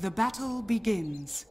The battle begins.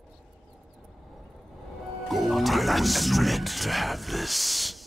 I was meant to have this.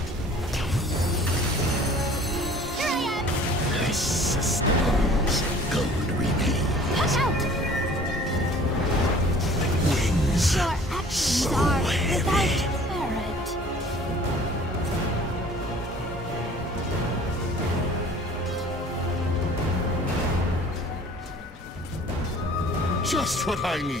What I need.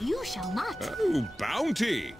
You shall not. Oh, bounty!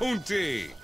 Bounty!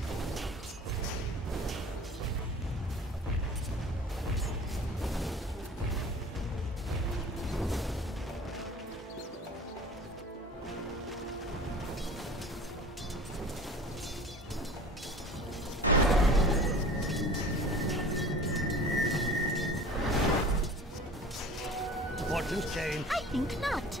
Fortune's change. I think not.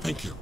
Thank you.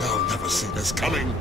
I'll never see this coming.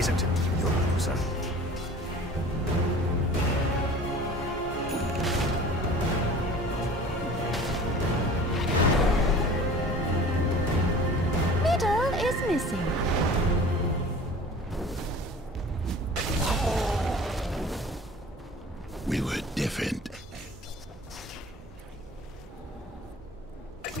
isn't, your loser.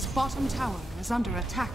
This bottom tower is under attack.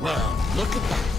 Well, look at that.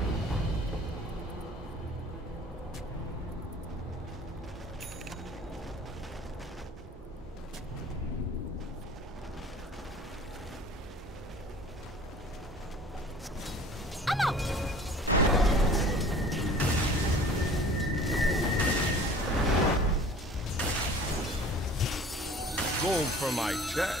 home for my check.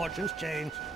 Fortune's changed.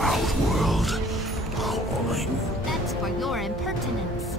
Outworld calling. That's for your impertinence.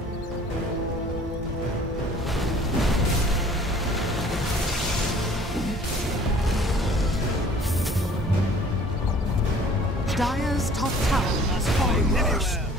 Dire's top tower has fallen.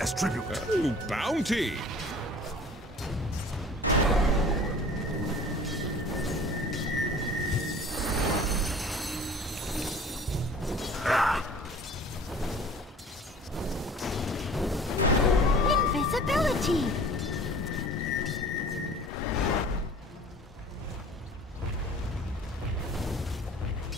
As tribute. Ooh, bounty!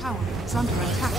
Tower is under attack.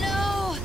No!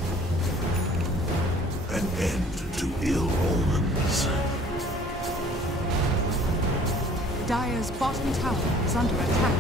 An end to ill omens. Dire's bottom tower is under attack.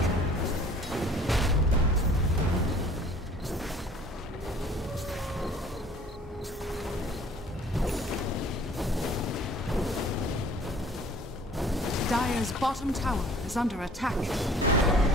Dire's bottom tower is under attack.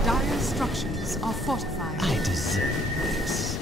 Dire's structures are fortified. I deserve this.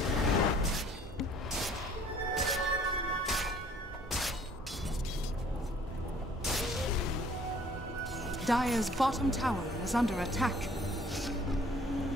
Dire's bottom tower is under attack.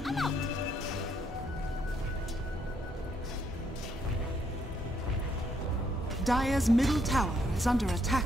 I'm out! Dire's middle tower is under attack.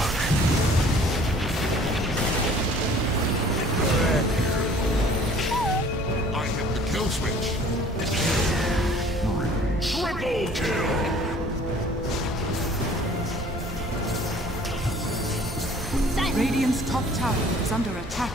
Top tower is under attack.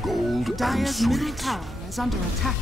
Gold and middle tower is under attack.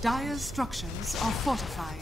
Dire's structures are fortified.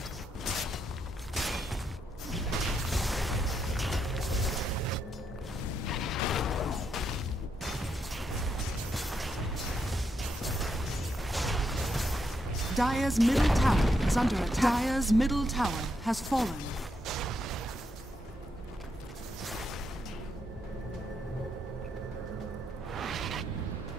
Dire's middle tower is under attack. Dire's middle tower has fallen.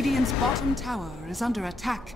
Radiant's bottom tower is under attack.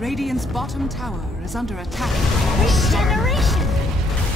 Radiant's bottom tower is under attack. Regeneration!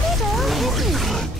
Little isn't it?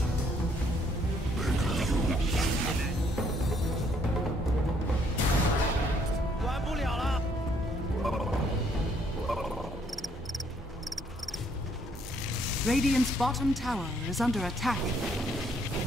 Bottom tower is under attack.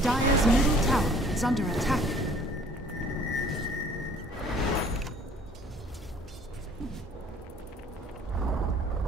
Dire's middle tower is under attack.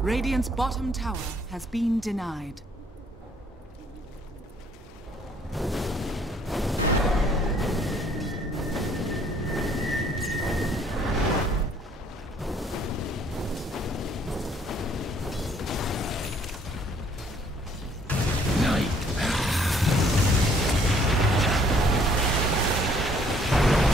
Radiant's bottom tower has been denied.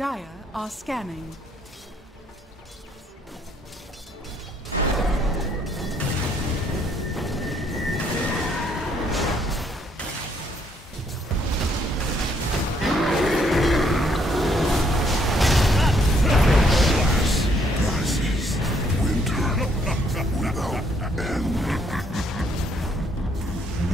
Dire are scanning.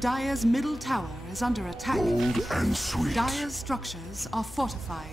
Dire's middle tower is under attack. Bold and sweet. Dire's structures are fortified.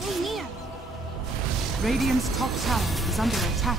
Hey. Radiant's top tower is under attack.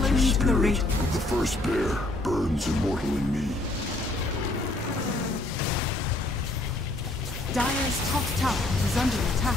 The Spirit Radiant. of the first bear burns immortal in me. Dire's top tower is under attack.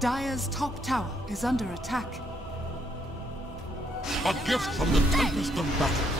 Dire's top tower is under attack. A gift from the tempest of battle.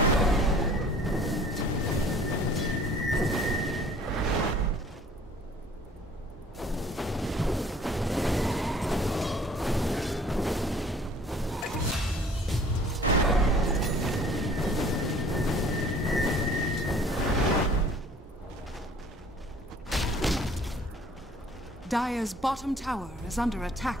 Dire's bottom tower is under attack.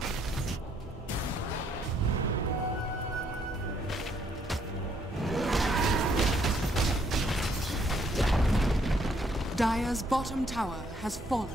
Dire's bottom tower has fallen.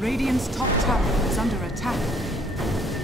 Radiant's top tower is under attack.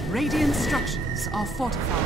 Radiant structures are fortified.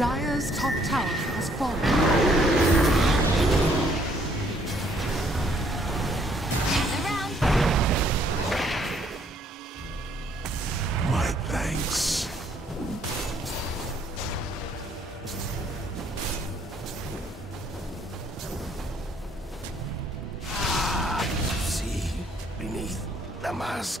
mask.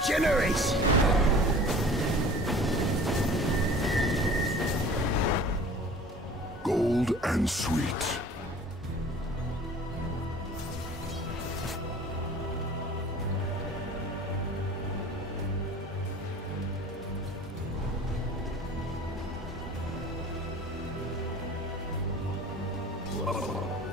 Regenerate! Gold and sweet.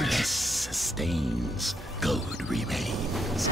This sustains, gold remains.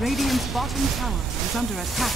Radiant's bottom tower is under attack.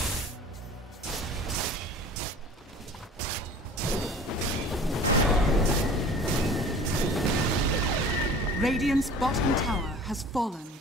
Radiant's bottom tower has fallen.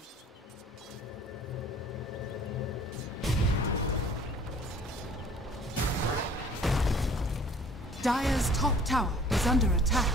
Dire's top tower is under attack.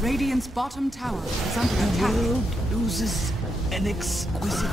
Radiant's bottom tower is under attack. The world loses an exquisite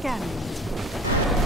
scanning.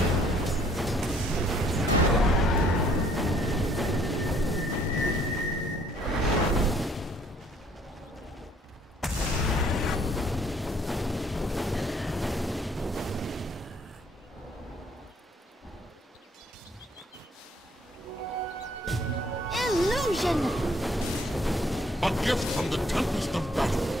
A gift from the Tempest of Battle.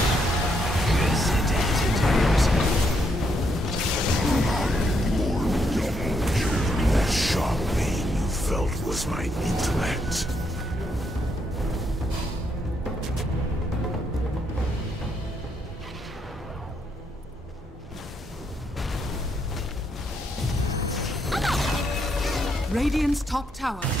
Tower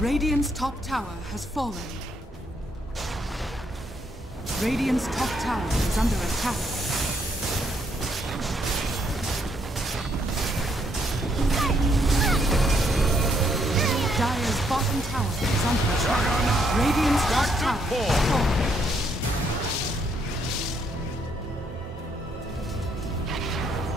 Radiant's top tower has fallen. Radiant's top tower is under attack. Dire's bottom tower is under attack. Radiant's top tower has fallen.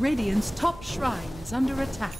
Radiant's top shrine is under attack.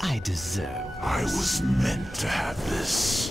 I deserve. I was meant to have this.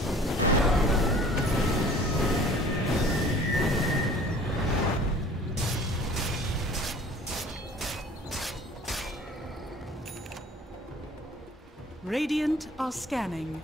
Radiant are scanning.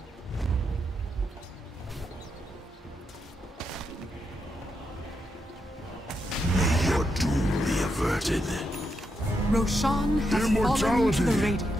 Fallen Immortality. to the.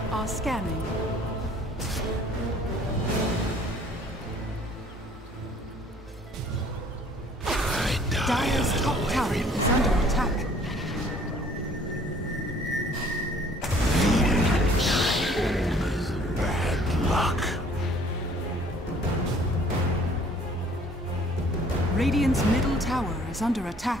Is under attack.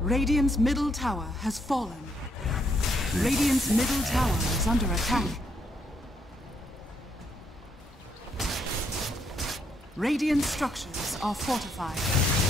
Radiant's middle tower has fallen. Radiant's middle tower is under attack. Radiant structures are fortified.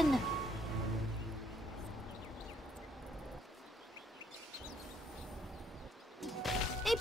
A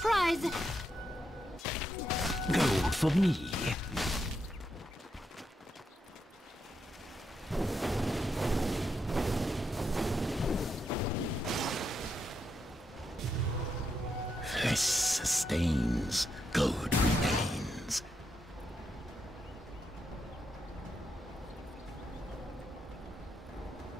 prize! Gold for me.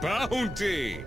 bounty!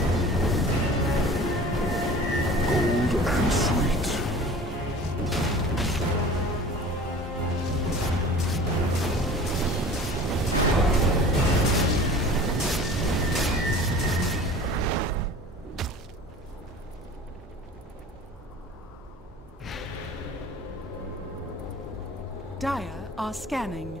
are scanning.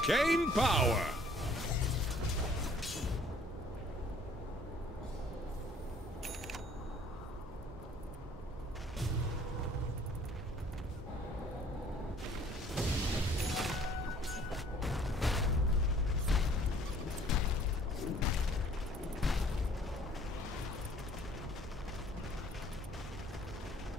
Arcane Power.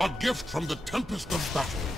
A gift from the Tempest of Battle.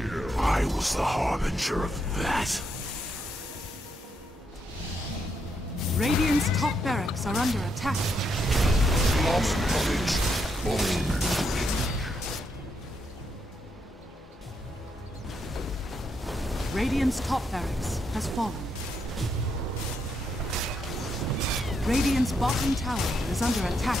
Bottom tower is under attack.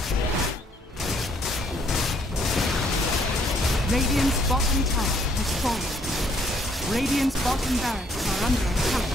Radiant's bottom tower has fallen. Radiant's bottom barracks are under attack.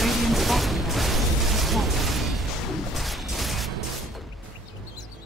Radiant's bottom barracks has fallen.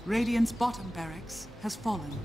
Radiant's bottom barracks has fallen.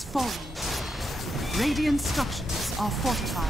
Has fallen. Radiant structures are fortified.